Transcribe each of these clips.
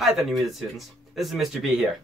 Hi there, new music students. This is Mr. B here.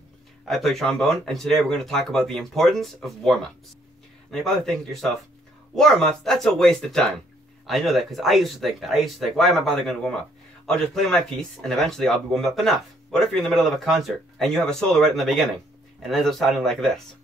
I play trombone, and today we're going to talk about the importance of warm-ups. Now you're probably thinking to yourself, warm-ups? That's a waste of time. I know that because I used to think that. I used to think, why am I bothering going to warm up? I'll just play my piece, and eventually I'll be warmed up enough. What if you're in the middle of a concert, and you have a solo right in the beginning, and it ends up sounding like this?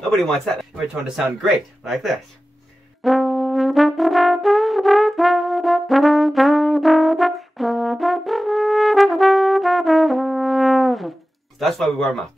Nobody wants that. Your tone to sound great, like this. That's why we warm up.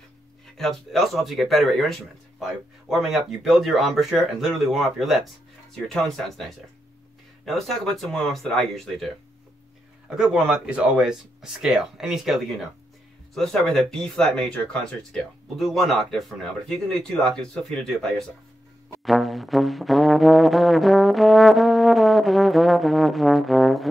It helps. It also helps you get better at your instrument. By warming up, you build your embouchure and literally warm up your lips, so your tone sounds nicer. Now let's talk about some warm-ups that I usually do. A good warm-up is always a scale, any scale that you know. So let's start with a B flat major concert scale. We'll do one octave from now, but if you can do two octaves, feel free to do it by yourself.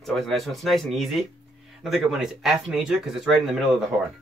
It's always a nice one. It's nice and easy. Another good one is F major because it's right in the middle of the horn.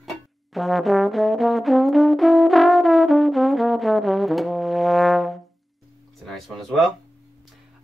It's a nice one as well.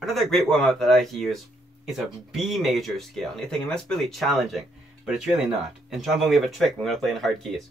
Another great warm-up that I like to use is a B major scale. And you're thinking that's really challenging, but it's really not. In trombone we have a trick when we're going to play in hard keys.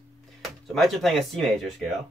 So imagine playing a C major scale.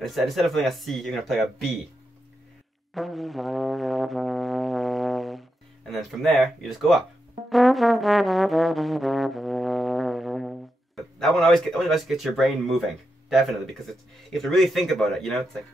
Instead, instead of playing a C, you're going to play a B. And then from there, you just go up. That one always, one always gets your brain moving, definitely, because it's you have to really think about it. You know, it's like,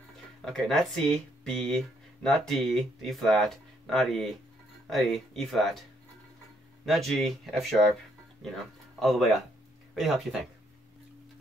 okay, not C, B, not D, D flat, not E, not E, E flat, not G, F sharp. You know, all the way up. Really helps you think.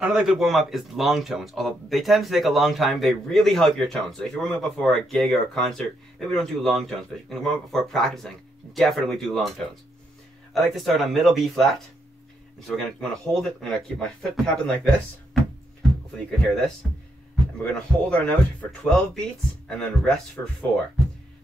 Another good warm up is long tones. Although they tend to take a long time, they really help your tone. So if you're warming up before a gig or a concert, maybe don't do long tones, but if you're warm up before practicing, definitely do long tones. I like to start on middle B flat. And so we're gonna wanna hold it. I'm gonna keep my foot tapping like this. Hopefully you can hear this. And we're gonna hold our note for 12 beats and then rest for four.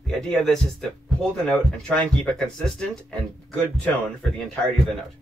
The idea of this is to hold the note and try and keep a consistent and good tone for the entirety of the note.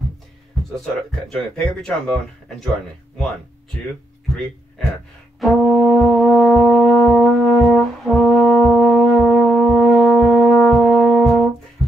So let's start join the pick up your trombone and join me. One, two, three, and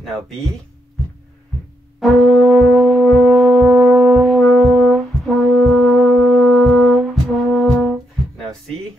now B. Now C.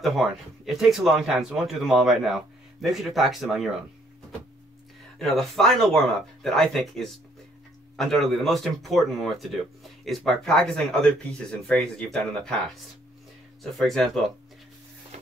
up the horn. It takes a long time, so I won't do them all right now. Make sure to practice them on your own. Know, the final warm-up that I think is undoubtedly the most important warm-up to do is by practicing other pieces and phrases you've done in the past. So for example,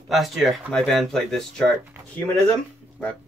last year my band played this chart, Humanism,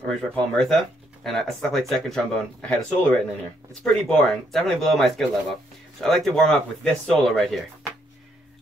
arranged by Paul Murtha, and I, I played second trombone. I had a solo written in here. It's pretty boring, definitely below my skill level. So I like to warm up with this solo right here.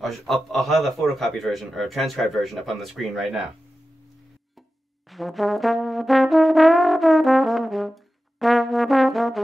I'll, I'll, I'll have a photocopied version, or a transcribed version up on the screen right now.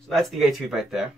That's the etude right there.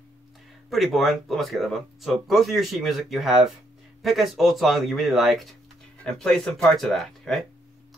Pretty boring, almost skill level. So go through your sheet music you have, pick an old song that you really liked, and play some parts of that, right?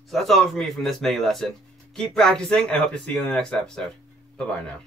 So that's all from me from this mini lesson. Keep practicing, and I hope to see you in the next episode. Bye-bye now.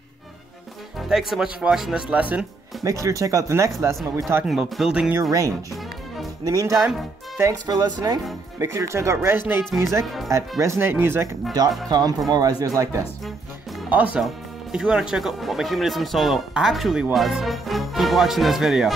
Thanks so much for watching this lesson. Make sure to check out the next lesson where we're talking about building your range. In the meantime, thanks for listening. Make sure to check out Resonate's music at resonatemusic.com for more resonators like this. Also, if you want to check out what my humanism solo actually was, keep watching this video.